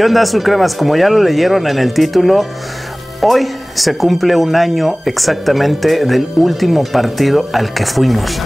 ¿Qué onda, Cremas? Como ya lo leyeron en el título, hoy se cumple un año exactamente del último partido al que fuimos.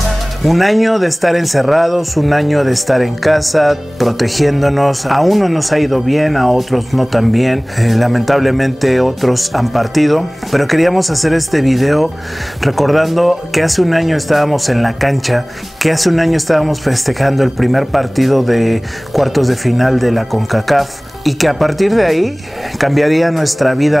Un año de estar encerrados, un año de estar en casa, protegiéndonos. A uno nos ha ido bien, a otros no tan bien. Eh, lamentablemente otros han partido. Pero queríamos hacer este video recordando que hace un año estábamos en la cancha, que hace un año estábamos festejando el primer partido de cuartos de final de la CONCACAF y que a partir de ahí cambiaría nuestra vida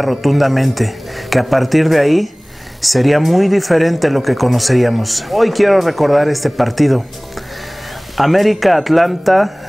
rotundamente. Que a partir de ahí sería muy diferente lo que conoceríamos. Hoy quiero recordar este partido. América Atlanta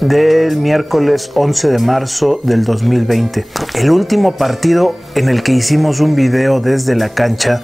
del miércoles 11 de marzo del 2020. El último partido en el que hicimos un video desde la cancha.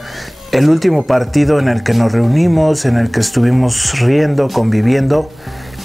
El último partido en el que nos reunimos, en el que estuvimos riendo, conviviendo,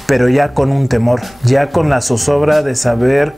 pero ya con un temor, ya con la zozobra de saber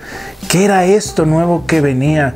qué era esto nuevo que venía,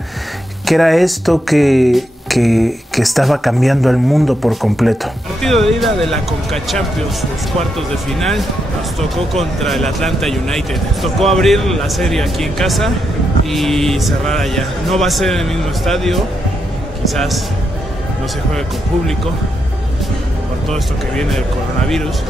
qué era esto que, que, estaba cambiando el mundo por completo. Partido de ida de la Conca Champions, los cuartos de final, nos tocó contra el Atlanta United. Tocó abrir la serie aquí en casa y cerrar allá. No va a ser en el mismo estadio, quizás no se juegue con público por todo esto que viene del coronavirus.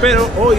Pero hoy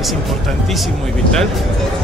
es importantísimo y vital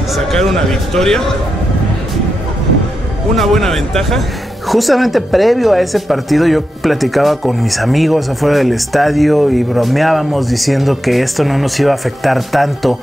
sacar una victoria, una buena ventaja Justamente previo a ese partido yo platicaba con mis amigos afuera del estadio y bromeábamos diciendo que esto no nos iba a afectar tanto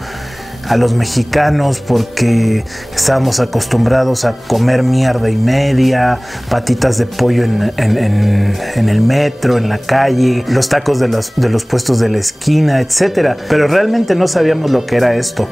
a los mexicanos porque estábamos acostumbrados a comer mierda y media, patitas de pollo en, el metro, en la calle, los tacos de los, de los puestos de la esquina, etc. Pero realmente no sabíamos lo que era esto.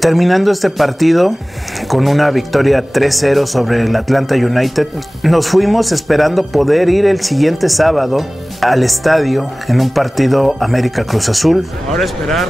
Terminando este partido con una victoria 3-0 sobre el Atlanta United, nos fuimos esperando poder ir el siguiente sábado al estadio en un partido América Cruz Azul. Ahora esperar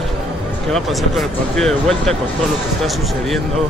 qué va a pasar con el partido de vuelta, con todo lo que está sucediendo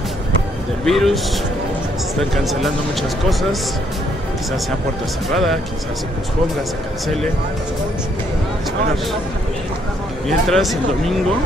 del virus. Se están cancelando muchas cosas. Quizás sea puerta cerrada, quizás se posponga, se cancele. Esperar. Mientras el domingo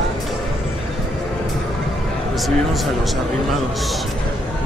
a los arrimados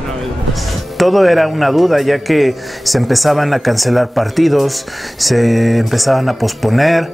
una vez más. Todo era una duda ya que se empezaban a cancelar partidos, se empezaban a posponer,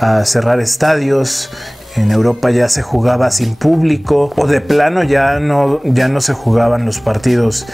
a cerrar estadios, en Europa ya se jugaba sin público o de plano ya no, ya no se jugaban los partidos.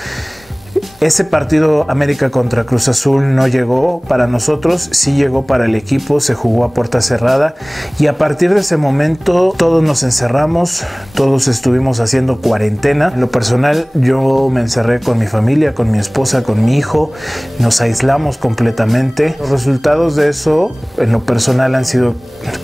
Ese partido América contra Cruz Azul no llegó para nosotros, sí llegó para el equipo, se jugó a puerta cerrada y a partir de ese momento todos nos encerramos, todos estuvimos haciendo cuarentena. En lo personal yo me encerré con mi familia, con mi esposa, con mi hijo, nos aislamos completamente. Los resultados de eso en lo personal han sido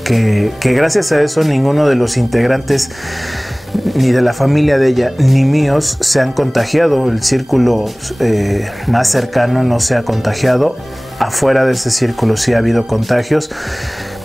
que, que gracias a eso ninguno de los integrantes ni de la familia de ella ni míos se han contagiado. El círculo eh, más cercano no se ha contagiado. Afuera de ese círculo sí ha habido contagios,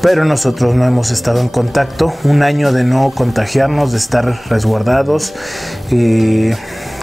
pero nosotros no hemos estado en contacto. Un año de no contagiarnos, de estar resguardados.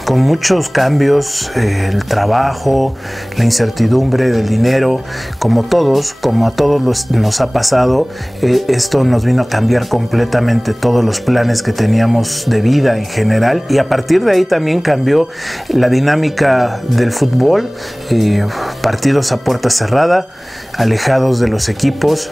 Con muchos cambios, eh, el trabajo, la incertidumbre del dinero, como todos, como a todos nos ha pasado, eh, esto nos vino a cambiar completamente todos los planes que teníamos de vida en general y a partir de ahí también cambió la dinámica del fútbol, eh, partidos a puerta cerrada, alejados de los equipos.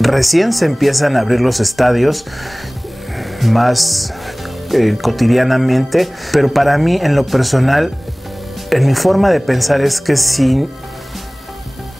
Recién se empiezan a abrir los estadios más eh, cotidianamente, pero para mí en lo personal, en mi forma de pensar es que si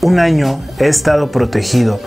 un año he estado protegido,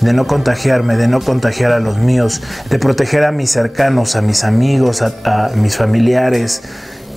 de no contagiarme, de no contagiar a los míos, de proteger a mis cercanos, a mis amigos, a, mis familiares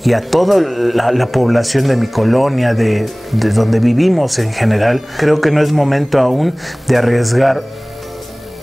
y a toda la, población de mi colonia, de, de, donde vivimos en general, creo que no es momento aún de arriesgar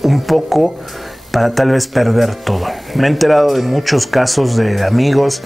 un poco para tal vez perder todo. Me he enterado de muchos casos de amigos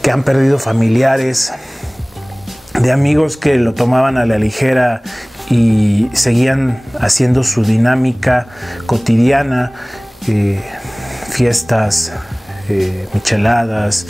que han perdido familiares, de amigos que lo tomaban a la ligera y seguían haciendo su dinámica cotidiana, eh, fiestas, eh, micheladas,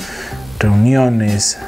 reuniones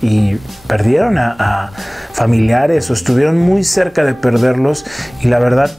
y perdieron a, familiares o estuvieron muy cerca de perderlos y la verdad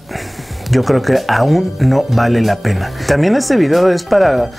yo creo que aún no vale la pena. También este video es para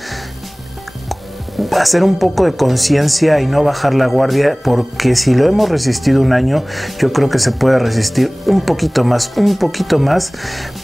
hacer un poco de conciencia y no bajar la guardia, porque si lo hemos resistido un año, yo creo que se puede resistir un poquito más, un poquito más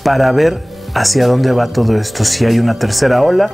para ver hacia dónde va todo esto, si hay una tercera ola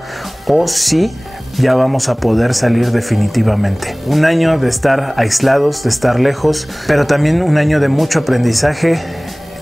o si ya vamos a poder salir definitivamente. Un año de estar aislados, de estar lejos, pero también un año de mucho aprendizaje,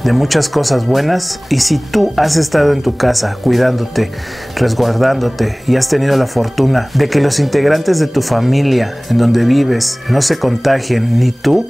de muchas cosas buenas. Y si tú has estado en tu casa cuidándote, resguardándote y has tenido la fortuna de que los integrantes de tu familia en donde vives no se contagien ni tú,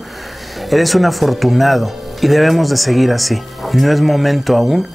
eres un afortunado y debemos de seguir así. No es momento aún,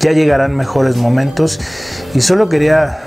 ya llegarán mejores momentos y solo quería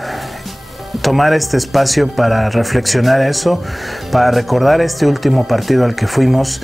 tomar este espacio para reflexionar eso, para recordar este último partido al que fuimos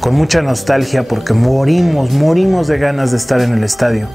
con mucha nostalgia porque morimos, morimos de ganas de estar en el estadio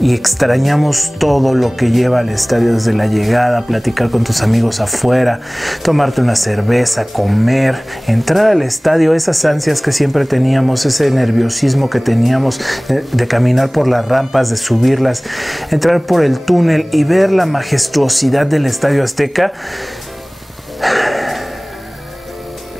y extrañamos todo lo que lleva al estadio desde la llegada, platicar con tus amigos afuera, tomarte una cerveza, comer, entrar al estadio, esas ansias que siempre teníamos, ese nerviosismo que teníamos de, de caminar por las rampas, de subirlas, entrar por el túnel y ver la majestuosidad del estadio azteca.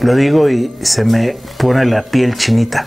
Lo digo y se me pone la piel chinita.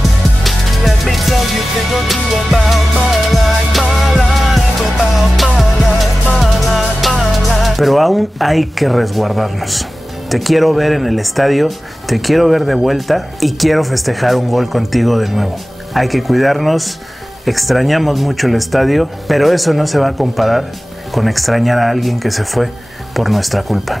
Pero aún hay que resguardarnos. Te quiero ver en el estadio, te quiero ver de vuelta y quiero festejar un gol contigo de nuevo. Hay que cuidarnos, extrañamos mucho el estadio, pero eso no se va a comparar con extrañar a alguien que se fue por nuestra culpa.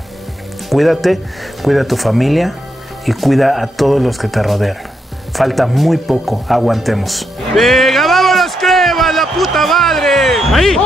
Cuídate, cuida a tu familia y cuida a todos los que te rodean. Falta muy poco, aguantemos. ¡Venga, vámonos, crema, la puta madre! ¡Ahí!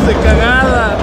de cagada.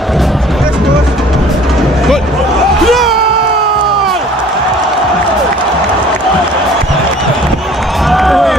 Muy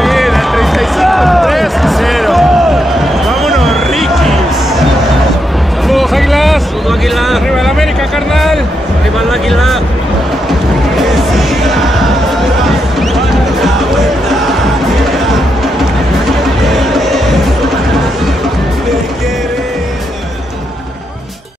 bien, a 35, 3 0. Vámonos, Rikis. Saludos, Águilas. Saludos, Águilas. Arriba el América, carnal. Arriba el Águila.